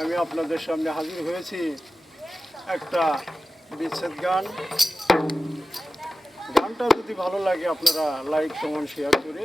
আমি আপনাদের সামনে হাজির হয়েছি একটা বিচ্ছেদ গান। গানটা যদি ভালো লাগে আপনারা লাইক, কমেন্ট, শেয়ার করে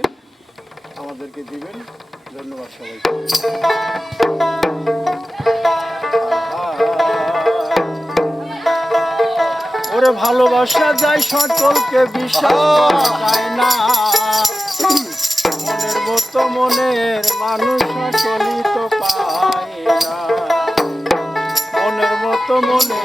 আমাদেরকে দিবেন। ধন্যবাদ সবাইকে। ওরে ভালোবাসা যায় সকলকে বিশ্বাস যায় না। মনের মতো মনের মানুষ সকলই তো Come on now.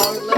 long